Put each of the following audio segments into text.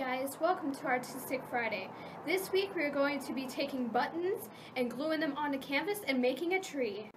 guys, welcome to Artistic Friday. This week we are going to be taking buttons and gluing them onto canvas and making a tree.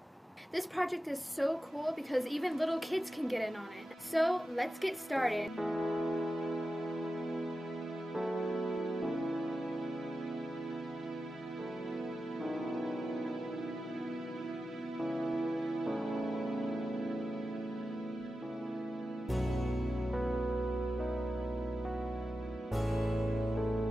This project is so cool because even little kids can get in on it. So let's get started.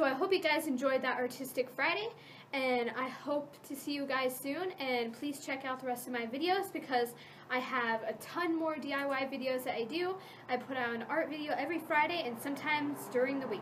So I hope you guys enjoyed that Artistic Friday, and I hope to see you guys soon, and please check out the rest of my videos because I have a ton more DIY videos that I do. I put out an art video every Friday and sometimes during the week.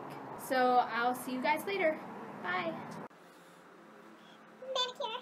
So I'll see you guys later. Bye! Manicure.